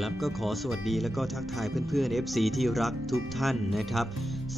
ครับก็ขอสวัสดีแล้วก็ทักทายเพื่อนๆ FC ที่รักทุกท่านนะครับ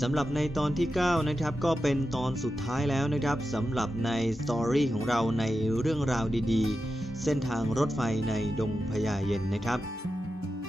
สำหรับในตอนที่ 9 นะครับก็เป็นตอนสุดท้ายแล้วนะครับสำหรับในสตอรี่ของเราในเรื่องราวดีๆ เส้นทางรถไฟในดงพญาเย็นนะครับ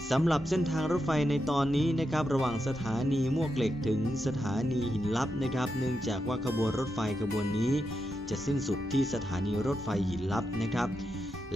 สำหรับเส้นทางรถไฟในตอนนี้นะครับระหว่างสถานีมวกเหล็กถึงสถานีหินลับนะครับ เนื่องจากว่าขบวนรถไฟขบวนนี้ จะสิ้นสุดที่สถานีรถไฟหินลับนะครับ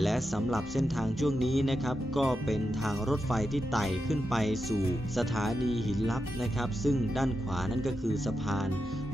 และสำหรับเส้นทางช่วงนี้นะครับก็เป็นทางรถไฟที่ไต่ขึ้นไปสู่สถานีหินลับนะครับ ซึ่งด้านขวานั่นก็คือสะพาน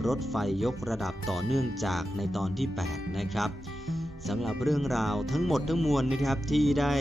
รถไฟยกระดับต่อเนื่องจากในตอนที่ 8 นะครับสำหรับเรื่องราวทั้งหมดทั้งมวลนะครับที่ได้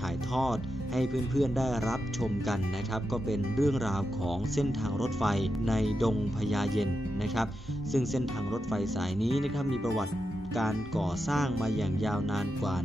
ถ่ายทอดให้เพื่อนๆได้รับชมกันนะครับ ก็เป็นเรื่องราวของเส้นทางรถไฟในดงพญาเย็นนะครับ ซึ่งเส้นทางรถไฟสายนี้นะครับมีประวัติ การก่อสร้างมาอย่างยาวนานกว่า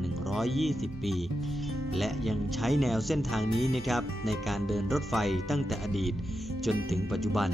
120 ปี และยังใช้แนวเส้นทางนี้นะครับ ในการเดินรถไฟตั้งแต่อดีตจนถึงปัจจุบัน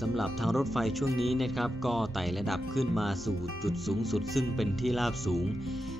สำหรับทางรถไฟช่วงนี้นะครับ ก็ไต่ระดับขึ้นมาสู่จุดสูงสุด ซึ่งเป็นที่ราบสูง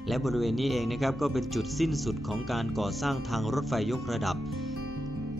และบริเวณนี้เองนะครับก็เป็นจุดสิ้นสุดของการก่อสร้างทางรถไฟยกระดับ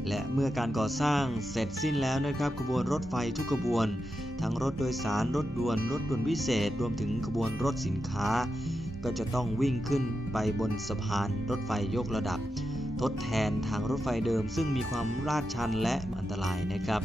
และเมื่อการก่อสร้างเสร็จสิ้นแล้วนะครับขบวนรถไฟทุกขบวน ทั้งรถโดยสารรถด่วนรถด่วนพิเศษ รวมถึงขบวนรถสินค้า ก็จะต้องวิ่งขึ้นไปบนสะพานรถไฟยกระดับ ทดแทนทางรถไฟเดิม ซึ่งมีความลาดชันและอันตรายนะครับ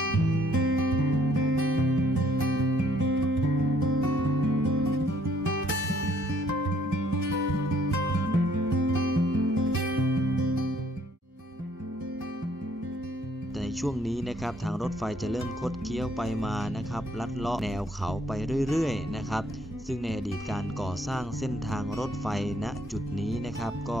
ในช่วงนี้นะครับทางรถไฟจะเริ่มคดเคี้ยวไปมานะครับลัดเลาะแนวเขาไปเรื่อยๆนะครับซึ่งในอดีตการก่อสร้างเส้นทางรถไฟณจุดนี้นะครับ ก็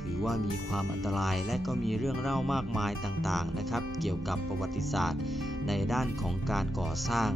ถือว่ามีความอันตรายและก็มีเรื่องเล่ามากมายต่างๆนะครับ เกี่ยวกับประวัติศาสตร์ ในด้านของการก่อสร้าง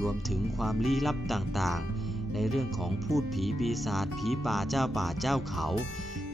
รวมถึงความลี้ลับต่างๆ ในเรื่องของพูดผีปีศาจผีป่าเจ้าป่าเจ้าเขา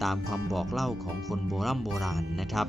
ตามคำบอกเล่าของคนโบรโบราณนะครับ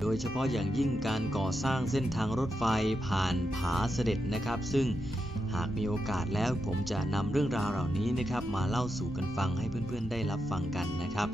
โดยเฉพาะอย่างยิ่งการก่อสร้างเส้นทางรถไฟผ่านผาเสด็จนะครับ ซึ่งหากมีโอกาสแล้วผมจะนำเรื่องราวเหล่านี้นะครับ มาเล่าสู่กันฟังให้เพื่อนๆ ได้รับฟังกันนะครับ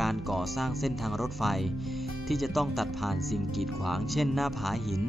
การก่อสร้างเส้นทางรถไฟที่จะต้องตัดผ่านสิ่งกีดขวาง เช่นหน้าผาหิน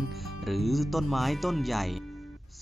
หรือต้นไม้ต้นใหญ่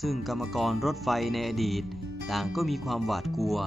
ซึ่งกรรมกรรถไฟในอดีต ต่างก็มีความหวาดกลัว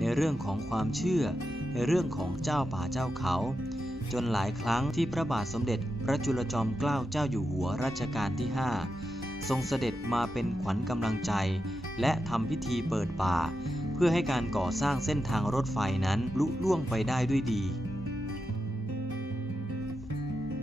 ในเรื่องของความเชื่อ ในเรื่องของเจ้าป่าเจ้าเขา จนหลายครั้งที่พระบาทสมเด็จพระจุลจอมเกล้าเจ้าอยู่หัวรัชกาลที่ 5 ทรงเสด็จมาเป็นขวัญกำลังใจ และทำพิธีเปิดป่า เพื่อให้การก่อสร้างเส้นทางรถไฟนั้นลุล่วงไปได้ด้วยดี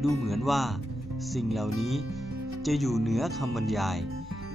ดูเหมือนว่า สิ่งเหล่านี้จะอยู่เหนือคำบรรยาย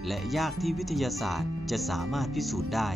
และยากที่วิทยาศาสตร์จะสามารถพิสูจน์ได้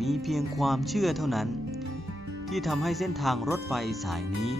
มีเพียงความเชื่อเท่านั้น ที่ทำให้เส้นทางรถไฟสายนี้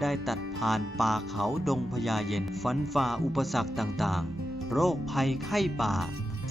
ได้ตัดผ่านป่าเขาดงพญาเย็นฟันฝ่าอุปสรรคต่างๆ โรคภัยไข้ป่า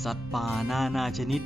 สัตว์ป่านานาชนิด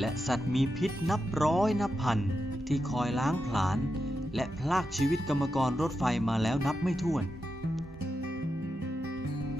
และสัตว์มีพิษนับร้อยนับพัน ที่คอยล้างผลาญและพลากชีวิตกรรมกรรถไฟมาแล้วนับไม่ถ้วน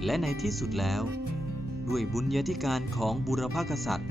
และในที่สุดแล้ว ด้วยบุญญาธิการของบุรพกษัตริย์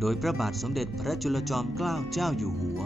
โดยพระบาทสมเด็จพระจุลจอมเกล้าเจ้าอยู่หัว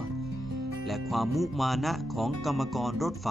และความมุมานะของกรรมกรรถไฟ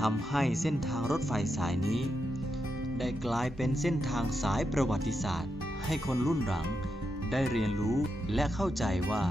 ทำให้เส้นทางรถไฟสายนี้ ได้กลายเป็นเส้นทางสายประวัติศาสตร์ ให้คนรุ่นหลัง ได้เรียนรู้และเข้าใจว่า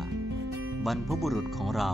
บรรพบุรุษของเรา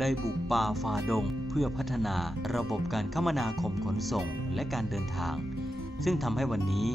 ได้บุกป่าฝ่าดงเพื่อพัฒนาระบบการคมนาคมขนส่งและการเดินทาง ซึ่งทำให้วันนี้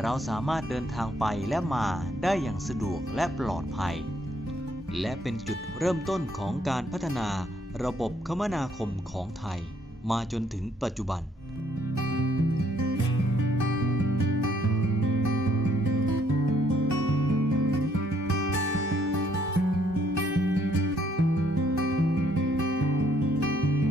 เราสามารถเดินทางไปและมาได้อย่างสะดวกและปลอดภัย และเป็นจุดเริ่มต้นของการพัฒนาระบบคมนาคมของไทย มาจนถึงปัจจุบัน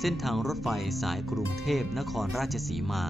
เส้นทางรถไฟสายกรุงเทพนครราชสีมา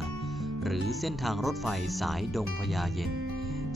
หรือเส้นทางรถไฟสายดงพญาเย็น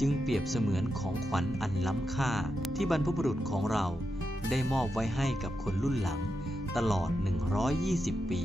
จึงเปรียบเสมือนของขวัญอันล้ำค่าที่บรรพบุรุษของเราได้มอบไว้ให้กับคนรุ่นหลังตลอด 120 ปี